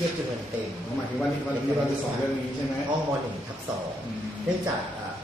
ทียบจำนวนเต็มหมายถึงว่าที่วันนี้เราจะสอนเรื่องนี้ใช่ไหมห้องม .1 ทับสองอืมเนื่องจากอะ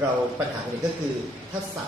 เราปัญหาหนึ่งก็คือทักษะ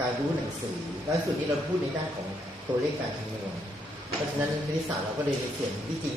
การรู้หนังสือและส่วนนี้เราพูดในด้านของตัวเลขการคำนวณเพราะฉะนั้นคณิตศาสตร์เราก็เลยในส่วนที่จริง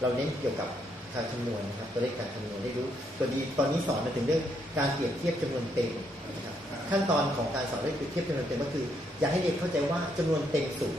เราเน้นเกี่ยวกับการคำนวณนะครับตัวเลขการคำนวณได้รู้ตัวนี้ตอนนี้สอนมาถึงเรื่องการเปรียบเทียบจำนวนเต็มนะครับขั้นตอนของการสอนเลขเปรียบเทียบจำนวนเต็มก็คือ อยากให้เด็กเข้าใจว่าจำนวนเต็มสูง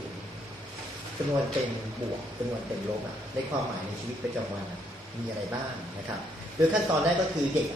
จำนวนเต็มบวกจำนวนเต็มลบอะในความหมายในชีวิตประจำวันอะมีอะไรบ้างนะครับโดยขั้นตอนแรกก็คือเด็ก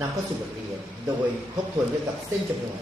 นำเข้าสู่บทเรียน โดยทบทวนเรื่องกับเส้นจำนวน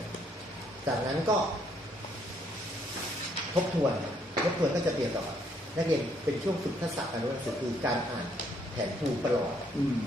จากนั้นก็ ทบทวนทบทวนก็จะเปรียบกับนักเรียนเป็นช่วงฝึกทักษะการรู้หนังสือคือการอ่านแผนภูมิประหลอดอืม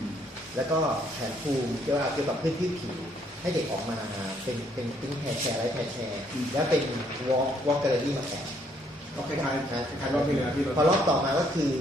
แล้วก็แผนภูมิเกี่ยวกับเกี่ยวกับพื้นที่ผิวให้เด็กออกมาเป็นเป็นปิ้งแพรแชร์ไลฟ์แพรแชร์ แล้วเป็นวอล์กวอล์กแกลเลอรี่มาแข่ง ก็คล้ายๆคล้ายๆรอบที่แล้วที่เราพอรอบต่อมาก็คือ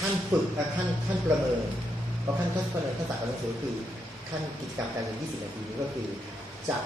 ขั้นฝึกและขั้นขั้นประเมินเพราะขั้นขั้นประเมินทักษะการเรียนรู้ก็คือขั้นกิจกรรมการเรียน 20 นาทีนี้ก็คือจะ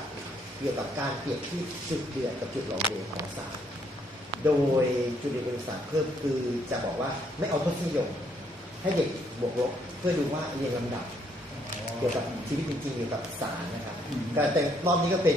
เกี่ยวกับการเปรียบเที่จุดเดือดกับจุดหลอมเหลวของศาสตร์โดยจุดเดือดของศาสตร์เพิ่มคือจะบอกว่าไม่เอาทศนิยม ให้เด็กบวกลบเพื่อดูว่าเรียงลำดับเกี่ยวกับชีวิตจริงๆเกี่ยวกับสารนะครับการแต่รอบนี้ก็เป็น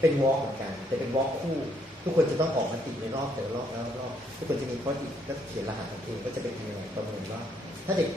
เป็นวอล์กเหมือนกันแต่เป็นวอล์กคู่ ทุกคนจะต้องออกมาติดในรอบแต่ละรอบแล้วรอบทุกคนจะมีข้อติดก็เขียนรหัสของตัวเองก็จะเป็นยังไงประเมินว่า ถ้าเด็ก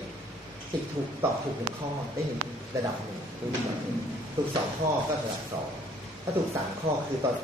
ติดถูกตอบถูกหนึ่งข้อได้หนึ่งระดับหนึ่งรู้ดับหนึ่งถูกสองข้อก็ระดับสองถ้าถูกสามข้อคือตอน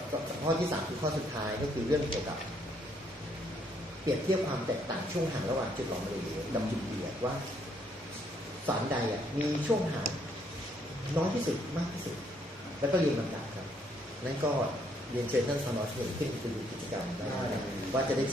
ข้อที่สามคือข้อสุดท้ายก็คือเรื่องเกี่ยวกับ เปรียบเทียบความแตกต่างช่วงห่างระหว่างจุดหลอมเหลวกับจุดเดือดว่าสารใดอะมีช่วงห่างน้อยที่สุดมากที่สุด แล้วก็เรียนลำดับครับนั่นก็ เรียนเชิญท่านสนอชวนขึ้นไปดูกิจกรรมได้นะว่าจะได้